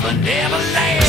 never, never land.